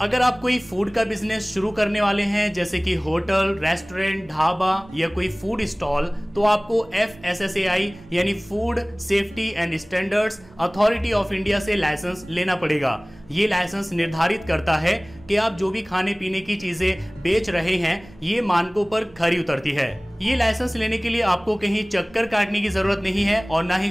अगर आप कोई फ़ूड का बिज़नेस शुरू करने वाले हैं, जैसे कि होटल रेस्टोरेंट ढाबा या कोई फ़ूड स्टॉल तो आपको F S S A I यानी food safety and standards authority of India से लाइसेंस लेना पड़ेगा। ये लाइसेंस निर्धारित करता है कि आप जो भी खाने पीने की चीज़ें बेच रहे हैं, ये मानकों पर खरी उतरती है। ये लाइसेंस लेने के लिए आपको कहीं चक्कर काटने की ज़रूरत नहीं है और ना ही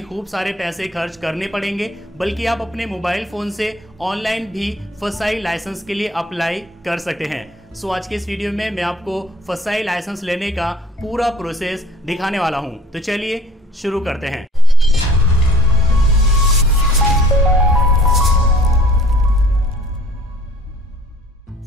खूब सारे पैसे खर्च करने पड़ेंगे, बल्कि आप अपने मोबाइल फ़ोन से ऑनलाइन भी फसाई लाइसेंस के लिए अप्लाई कर सकते हैं। सो आज के इस वीडियो में मैं आपको फसाई लाइसेंस लेने का पूरा प्रोसेस दिखाने वाला हूँ। तो चलिए शुरू करते हैं।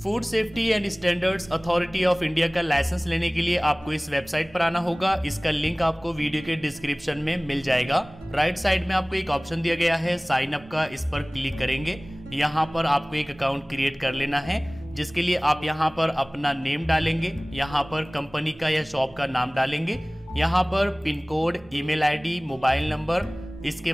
Food safety and standards authority of India का लाइसेंस लेने के लिए आपको इस वेबसाइट पर आना होगा। इसका लिंक आपको वीडियो के डिस्क्रिप्शन में मिल जाएगा। राइट साइड में आपको एक ऑप्शन दिया गया है साइन अप का। इस पर क्लिक करेंगे। यहाँ पर आपको एक अकाउंट क्रिएट कर लेना है, जिसके लिए आप यहाँ पर अपना नेम डालेंगे। यहाँ पर कंपनी का या शॉप का नाम डालेंगे। यहाँ पर pin code email ID mobile number इसके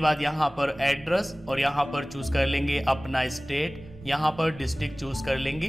बाद यहाँ पर एड्रेस और यहाँ पर चूज़ कर लेंगे अपना स्टेट यहाँ पर डिस्ट्रिक्ट चूज़ कर लेंगे।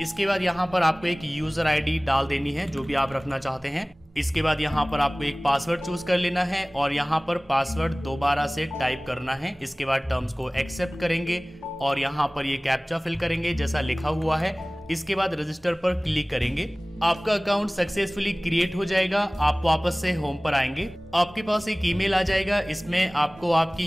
इसके बाद यहाँ पर आपको एक यूज़र आईडी डाल देनी है, जो भी आप रखना चाहते हैं। इसके बाद यहाँ पर आपको एक पासवर्ड चूज़ कर लेना है और यहाँ पर पासवर्ड दोबारा से टाइप करना है। इसके बाद टर्म्स को एक्सेप्ट करेंगे और यहाँ पर ये कैप्चा फिल करेंगे, जैसा लिखा हुआ है। इसके बाद रजिस्टर पर क्लिक करेंगे। आपका अकाउंट सक्सेसफुली क्रिएट हो जाएगा, आप वापस से होम पर आएँगे। आपके पास एक ईमेल आ जाएगा, इसमें आपको आपकी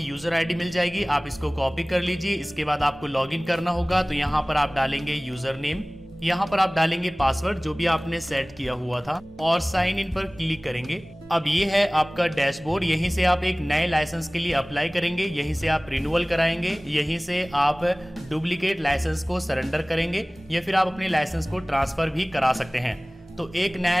यूज़र आईडी मिल जाएगी। आप इसको कॉपी कर लीजिए, इसके बाद आपको लॉगिन करना होगा तो यहाँ पर आप डालेंगे यूज़र नेम यहाँ पर आप डालेंगे पासवर्ड जो भी आपने सेट किया हुआ था, और साइन इन पर क्लिक करेंगे। अब ये है आपका डैशबोर्ड यहीं से आप एक नए लाइसेंस के लिए अप्लाई करेंगे, यहीं से आप रिन्यूअल कराएँगे, यहीं से आप डुप्लीकेट लाइसेंस को सरेंडर करेंगे, या फिर आप अपने लाइसेंस को ट्रांसफ़र भी करा सकते हैं। तो एक नया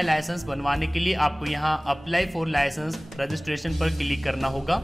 लाइसेंस बनवाने के लिए आपको यहाँ अप्लाई फॉर लाइसेंस रजिस्ट्रेशन पर क्लिक करना होगा।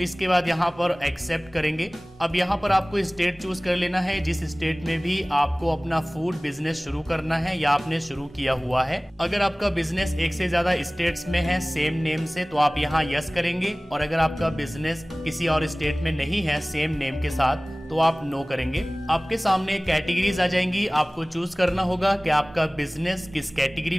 इसके बाद यहाँ पर एक्सेप्ट करेंगे। अब यहाँ पर आपको स्टेट चूज़ कर लेना है। जिस स्टेट में भी आपको अपना फ़ूड बिज़नेस शुरू करना है या आपने शुरू किया हुआ है। अगर आपका बिज़नेस एक से ज़्यादा स्टेट्स में है सेम नेम से तो आप यहाँ यस करेंगे। और अगर आपका बिज़नेस किसी और स्टेट में नहीं है सेम नेम के साथ तो आप नो करेंगे। आपके सामने कैटेगरीज आ जाएँगी। आपको चूज़ करना होगा कि आपका बिज़नेस किस कैटेगरी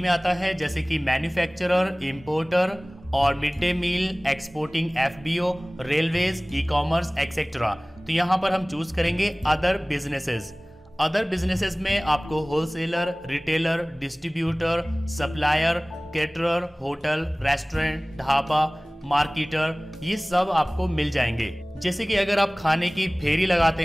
में आता है। जैसे कि मैन्युफैक्चरर इंपोर्टर और mid day meal exporting FBO railways e commerce etcetera तो यहाँ पर हम चूज़ करेंगे अदर बिजनेसेस अदर बिजनेसेस में आपको wholesaler retailer distributor supplier caterer hotel restaurant dhaba marketer ये सब आपको मिल जाएँगे। जैसे कि अगर आप खाने की फेरी लगाते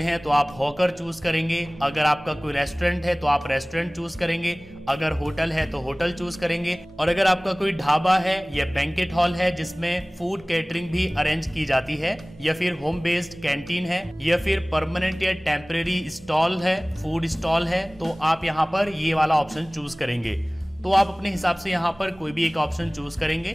हैं तो आप हॉकर चूज़ करेंगे। अगर आपका कोई रेस्टोरेंट है तो आप रेस्टोरेंट चूज़ करेंगे। अगर होटल है तो होटल चूज़ करेंगे। और अगर आपका कोई ढाबा है या बैंकेट हॉल है जिसमें फ़ूड कैटरिंग भी अरेंज की जाती है, या फिर होम बेस्ड कैंटीन है, या फिर परमानेंट या टेम्परेरी स्टॉल है फ़ूड स्टॉल है तो आप यहाँ पर ये वाला ऑप्शन चूज़ करेंगे। तो आप अपने हिसाब से यहाँ पर कोई भी एक ऑप्शन चूज़ करेंगे।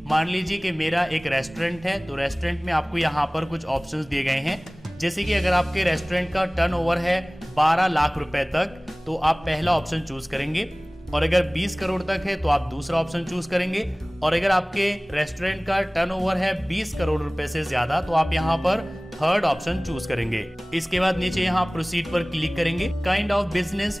मान लीजिए कि मेरा एक रेस्टोरेंट है तो रेस्टोरेंट में आपको यहाँ पर कुछ ऑप्शंस दिए गए हैं। जैसे कि अगर आपके रेस्टोरेंट का टर्नओवर है 12 लाख रुपए तक तो आप पहला ऑप्शन चूज़ करेंगे। और अगर 20 करोड़ तक है तो आप दूसरा ऑप्शन चूज़ करेंगे। और अगर आपके रेस्टोरेंट का टर्नओवर है 20 करोड़ रुपए से ज़्यादा तो आप यहाँ पर थर्ड ऑप्शन चूज़ करेंगे। इसके बाद नीचे यहाँ प्रोसीड पर क्लिक करेंगे। Kind of business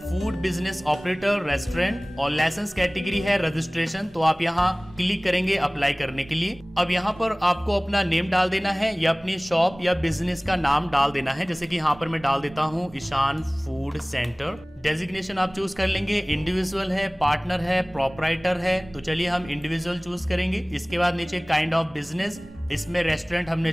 food business operator restaurant और लाइसेंस कैटेगरी है रजिस्ट्रेशन तो आप यहाँ क्लिक करेंगे अप्लाई करने के लिए। अब यहाँ पर आपको अपना नेम डाल देना है या अपनी शॉप या बिज़नेस का नाम डाल देना है। जैसे कि यहाँ पर मैं डाल देता हूँ ईशान फ़ूड सेंटर डेजिग्नेशन आप चूज़ कर लेंगे। इंडिविजुअल है पार्टनर है प्रोपराइटर है। तो चलिए हम इंडिविजुअल चूज़ करेंगे। इसके बाद नीचे काइंड ऑफ़ बिज़नेस इसमें रेस्टोरेंट हमने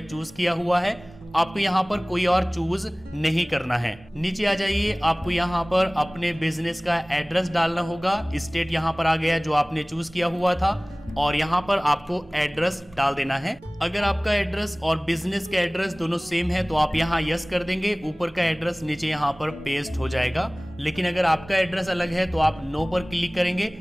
चूज़ किया हुआ है। आपको यहाँ पर कोई और चूज़ नहीं करना है। नीचे आ जाइए, आपको यहाँ पर अपने बिज़नेस का एड्रेस डालना होगा। स्टेट यहाँ पर आ गया जो आपने चूज़ किया हुआ था और यहाँ पर आपको एड्रेस डाल देना है। अगर आपका एड्रेस और बिज़नेस का एड्रेस दोनों सेम है तो आप यहाँ यस कर देंगे। ऊपर का एड्रेस नीचे यहाँ पर पेस्ट हो जाएगा। लेकिन अगर आपका एड्रेस अलग है तो आप नो पर क्लिक करेंगे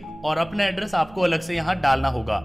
और अपना एड्रेस आपको अलग से यहाँ डालना होगा।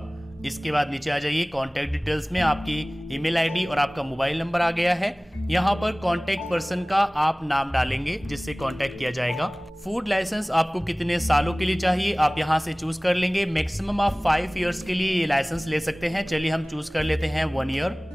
इसके बाद नीचे आ जाइए कॉन्टैक्ट डिटेल्स में आपकी ईमेल आईडी और आपका मोबाइल नंबर आ गया है। यहाँ पर कॉन्टैक्ट पर्सन का आप नाम डालेंगे, जिससे कॉन्टैक्ट किया जाएगा। फ़ूड लाइसेंस आपको कितने सालों के लिए चाहिए, आप यहाँ से चूज़ कर लेंगे। मैक्सिमम आप फाइव ईयर्स के लिए ये लाइसेंस ले सकते हैं। चलिए हम चूज़ कर लेते हैं वन ईयर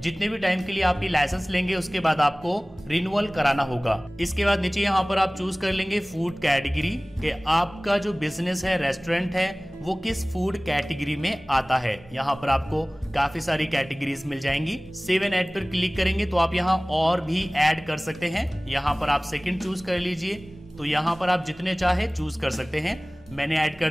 जितने भी टाइम के लिए आप ये लाइसेंस लेंगे, उसके बाद आपको रिन्यूअल कराना होगा। इसके बाद नीचे यहाँ पर आप चूज़ कर लेंगे फ़ूड कैटेगरी कि आपका जो बिज़नेस है रेस्टोरेंट है, वो किस फ़ूड कैटेगरी में आता है। यहाँ पर आपको काफ़ी सारी कैटेगरीज मिल जाएँगी। सेव एंड एड पर क्लिक करेंगे तो आप यहाँ और भी ऐड कर सकते हैं। यहाँ पर आप सेकंड चूज़ कर लीजिए। तो यहाँ पर आप जितने चाहे चूज़ कर सकते हैं। मैंने ऐड कर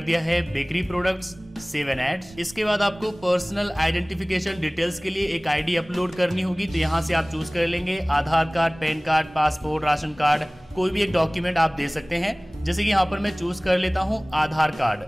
दिया है bakery products save and add इसके बाद आपको पर्सनल आइडेंटिफिकेशन डिटेल्स के लिए एक आईडी अपलोड करनी होगी तो यहाँ से आप चूज़ कर लेंगे। Aadhaar card, PAN card passport ration card, कोई भी एक डॉक्यूमेंट आप दे सकते हैं। जैसे कि यहाँ पर मैं चूज़ कर लेता हूँ आधार कार्ड।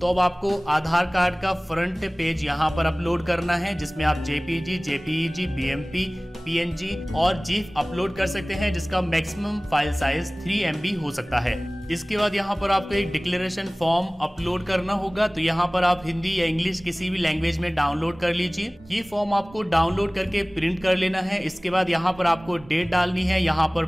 तो अब आपको आधार कार्ड का फ्रंट पेज यहाँ पर अपलोड करना है, जिसमें आप जेपीजी जेपीईजी बीएमपी पीएनजी और जीफ अपलोड कर सकते हैं, जिसका मैक्सिमम फ़ाइल साइज़ 3 एमबी हो सकता है। इसके बाद यहाँ पर आपको एक डिक्लेरेशन फॉर्म अपलोड करना होगा तो यहाँ पर आप हिंदी या इंग्लिश किसी भी लैंग्वेज में डाउनलोड कर लीजिए। ये फॉर्म आपको डाउनलोड करके प्रिंट कर लेना है। इसके बाद यहाँ पर आपको डेट डालनी है, यहाँ पर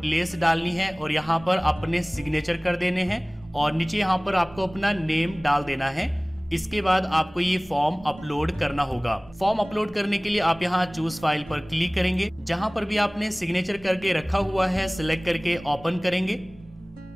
प्लेस डालनी है और यहाँ पर अपने सिग्नेचर कर देने हैं और नीचे यहाँ पर आपको अपना नेम डाल देना है। इसके बाद आपको ये फॉर्म अपलोड करना होगा। फॉर्म अपलोड करने के लिए आप यहाँ चूज़ फ़ाइल पर क्लिक करेंगे, जहाँ पर भी आपने सिग्नेचर करके रखा हुआ है सिलेक्ट करके ओपन करेंगे।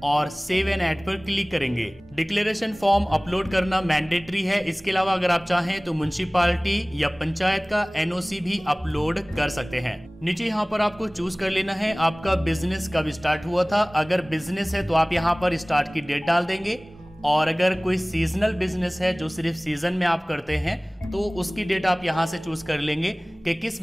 और सेव एंड एड पर क्लिक करेंगे। डिक्लेरेशन फॉर्म अपलोड करना मैंडेटरी है। इसके अलावा अगर आप चाहें तो म्यूनसिपालिटी या पंचायत का एनओसी भी अपलोड कर सकते हैं। नीचे यहाँ पर आपको चूज़ कर लेना है। आपका बिज़नेस कब स्टार्ट हुआ था? अगर बिज़नेस है तो आप यहाँ पर स्टार्ट की डेट डाल देंगे। और अगर कोई सीजनल बिज़नेस है जो सिर्फ़ सीज़न में आप करते हैं तो उसकी डेट आप यहाँ से चूज़ कर लेंगे कि किस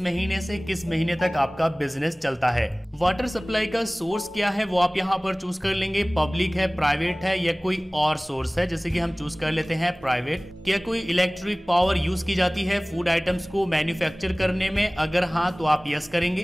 महीने से किस महीने तक आपका बिज़नेस चलता है। वाटर सप्लाई का सोर्स क्या है, वो आप यहाँ पर चूज़ कर लेंगे। पब्लिक है प्राइवेट है, या कोई और सोर्स है, जैसे कि हम चूज़ कर लेते हैं प्राइवेट क्या कोई इलेक्ट्रिक पावर यूज़ की जाती है फ़ूड आइटम्स को मैन्युफैक्चर करने में? अगर हाँ तो आप यस करेंगे।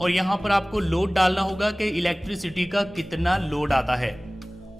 और यहाँ पर आपको लोड डालना होगा कि इलेक्ट्रिसिटी का कितना लोड आता है।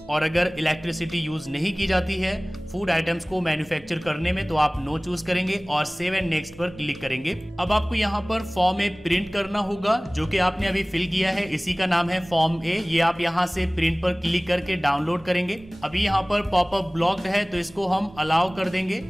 और अगर इलेक्ट्रिसिटी यूज़ नहीं की जाती है फ़ूड आइटम्स को मैन्युफैक्चर करने में तो आप नो चूज़ करेंगे और सेव एंड नेक्स्ट पर क्लिक करेंगे। अब आपको यहाँ पर फॉर्म ए प्रिंट करना होगा, जो कि आपने अभी फिल किया है, इसी का नाम है फॉर्म ए ये आप यहाँ से प्रिंट पर क्लिक करके डाउनलोड करेंगे। अभी यहाँ पर पॉपअप ब्लॉक्ड है तो इसको हम अलाउ कर देंगे।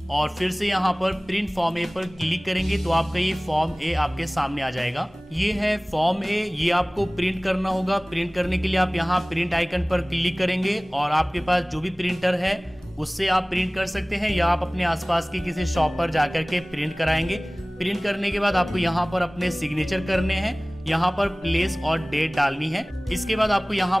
और फिर से यहाँ पर प्रिंट फॉर्म ए पर क्लिक करेंगे तो आपका ये फॉर्म ए आपके सामने आ जाएगा। ये है फॉर्म ए ये आपको प्रिंट करना होगा। प्रिंट करने के लिए आप यहाँ प्रिंट आइकन पर क्लिक करेंगे और आपके पास जो भी प्रिंटर है, उससे आप प्रिंट कर सकते हैं या आप अपने आसपास की किसी शॉप पर जाकर के प्रिंट कराएँगे। प्रिंट करने के बाद आपको यहाँ पर अपने सिग्नेचर करने हैं। यहाँ पर प्लेस और डेट डालनी है। इसके बाद आपको यहाँ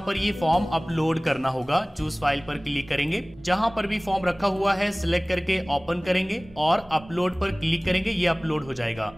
पर ये फॉर्म अपलोड करना होगा। चूज़ फ़ाइल पर क्लिक करेंगे। जहाँ पर भी फॉर्म रखा हुआ है सिलेक्ट करके ओपन करेंगे और अपलोड पर क्लिक करेंगे, ये अपलोड हो जाएगा।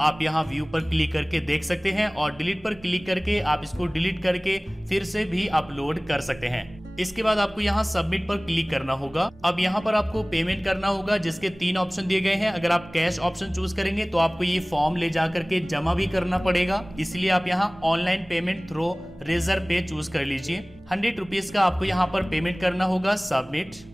आप यहाँ व्यू पर क्लिक करके देख सकते हैं और डिलीट पर क्लिक करके आप इसको डिलीट करके फिर से भी अपलोड कर सकते हैं। इसके बाद आपको यहाँ सबमिट पर क्लिक करना होगा। अब यहाँ पर आपको पेमेंट करना होगा, जिसके तीन ऑप्शन दिए गए हैं। अगर आप कैश ऑप्शन चूज़ करेंगे तो आपको ये फॉर्म ले जाकर के जमा भी करना पड़ेगा। इसलिए आप यहाँ online payment through Razorpay choose कर लीजिए। हंड्रेड रुपीज़ का आपको यहाँ पर पेमेंट करना होगा सबमिट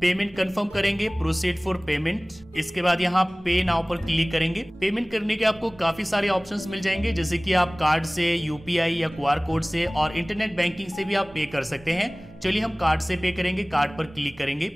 पेमेंट कंफर्म करेंगे प्रोसीड फॉर पेमेंट इसके बाद यहाँ पे नाउ पर क्लिक करेंगे। पेमेंट करने के आपको काफ़ी सारे ऑप्शंस मिल जाएँगे, जैसे कि आप कार्ड से यूपीआई या क्यूआर कोड से और इंटरनेट बैंकिंग से भी आप पे कर सकते हैं। चलिए हम कार्ड से पे करेंगे कार्ड पर क्लिक करेंगे।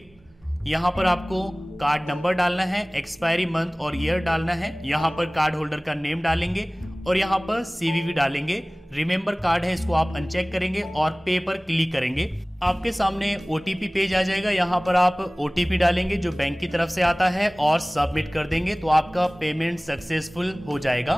यहाँ पर आपको कार्ड नंबर डालना है एक्सपायरी मंथ और ईयर डालना है। यहाँ पर कार्ड होल्डर का नेम डालेंगे और यहाँ पर सीवीवी डालेंगे। रिमेंबर कार्ड है, इसको आप अनचेक करेंगे और पे पर क्लिक करेंगे। आपके सामने ओटीपी पेज आ जाएगा। यहाँ पर आप ओटीपी डालेंगे, जो बैंक की तरफ़ से आता है और सबमिट कर देंगे तो आपका पेमेंट सक्सेसफुल हो जाएगा।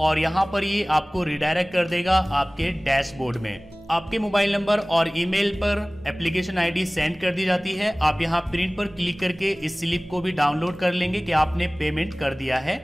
और यहाँ पर ये आपको रिडायरेक्ट कर देगा आपके डैशबोर्ड में। आपके मोबाइल नंबर और ईमेल पर एप्लीकेशन आईडी सेंड कर दी जाती है। आप यहाँ प्रिंट पर क्लिक करके इस स्लिप को भी डाउनलोड कर लेंगे कि आपने पेमेंट कर दिया है।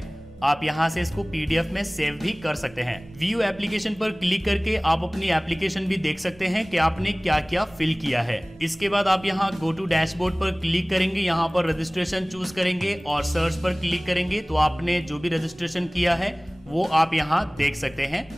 आप यहाँ से इसको पीडीएफ में सेव भी कर सकते हैं। व्यू एप्लीकेशन पर क्लिक करके आप अपनी एप्लीकेशन भी देख सकते हैं कि आपने क्या क्या फिल किया है। इसके बाद आप यहाँ गो टू डैशबोर्ड पर क्लिक करेंगे। यहाँ पर रजिस्ट्रेशन चूज़ करेंगे और सर्च पर क्लिक करेंगे। तो आपने जो भी रजिस्ट्रेशन किया है, वो आप यहाँ देख सकते हैं।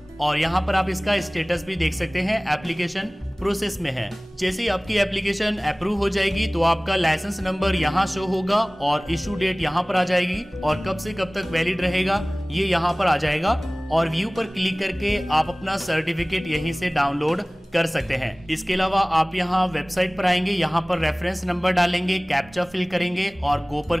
और यहाँ पर आप इसका स्टेटस भी देख सकते हैं एप्लीकेशन प्रोसेस में है। जैसे ही आपकी एप्लीकेशन अप्रूव हो जाएगी तो आपका लाइसेंस नंबर यहाँ शो होगा और इश्यू डेट यहाँ पर आ जाएगी और कब से कब तक वैलिड रहेगा, ये यहाँ पर आ जाएगा। और व्यू पर क्लिक करके आप अपना सर्टिफिकेट यहीं से डाउनलोड कर सकते हैं। इसके अलावा आप यहाँ वेबसाइट पर आएँगे, यहाँ पर रेफरेंस नंबर डालेंगे कैप्चा फिल करेंगे और गो पर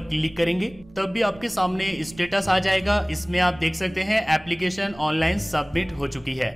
क्लिक करेंगे। तब भी आपके सामने स्टेटस आ जाएगा। इसमें आप देख सकते हैं एप्लीकेशन ऑनलाइन सबमिट हो चुकी है।